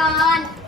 ก่อน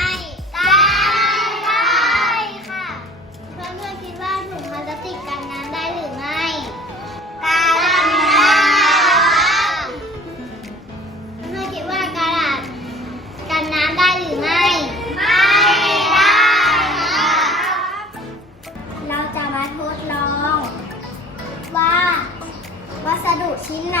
ชิ้นไหน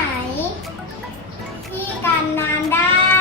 ที่กันน้ำได้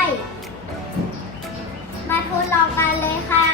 มาทดลองกันเลยค่ะ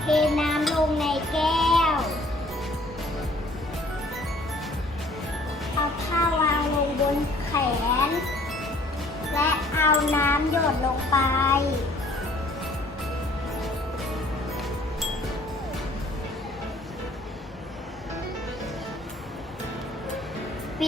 เทน้ำลงในแก้ว เอาผ้าวางลงบนแขน และเอาน้ำหยดลงไป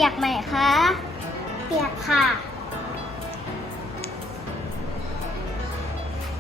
ปียกไหมคะ เปียกค่ะ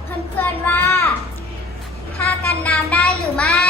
เพื่อนๆว่าผ้ากันน้ำได้หรือไม่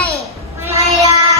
ไม่ได้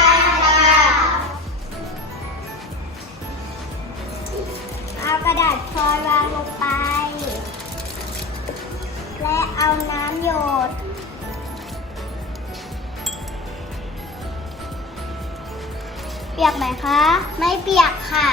ปียกไหมคะ ไม่เปียกค่ะ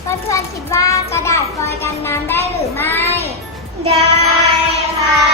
เพื่อนๆคิดว่ากระดาษฟอยล์กันน้ำได้หรือไม่ ได้ค่ะ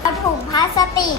เอาถุงพลาสติก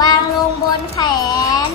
วางลงบนแขน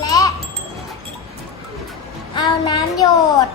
และ เอาน้ำหยด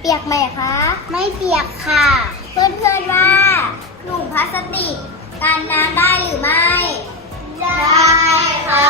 เปียกไหมคะ ไม่เปียกค่ะ เพื่อนๆว่าถุงพลาสติกกันน้ำได้หรือไม่ ได้ค่ะ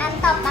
อันต่อไป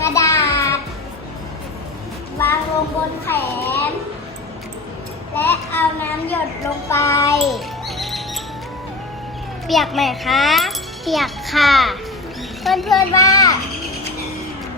กระดาษ วางลงบนแขน และเอาน้ำหยดลงไป เปียกไหมคะ เปียกค่ะ เพื่อนๆว่า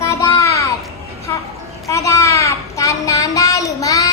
กระดาษกระดาษกันน้ำได้หรือไม่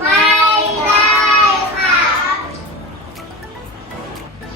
ไม่ได้ค่ะ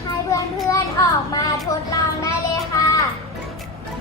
ให้เพื่อนๆออกมาทดลองได้เลยค่ะ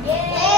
เย้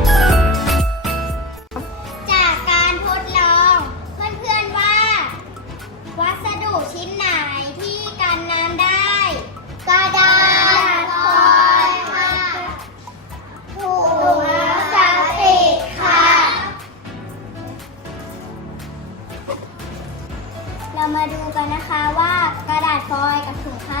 า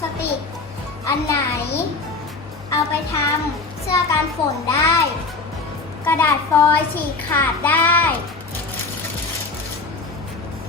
สติก อันไหน เอาไปทำเสื้อกันฝนได้ กระดาษฟอยล์ฉีกขาดได้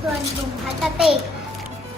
ส่วนถุงพลาสติก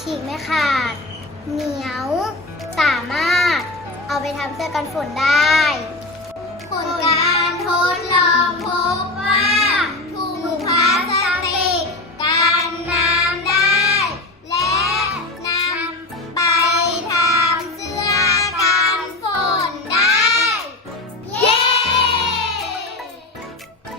ฉีกไม่ขาด เหนียวสามารถ เอาไปทำเสื้อกันฝนได้ ผลการทดลองพบ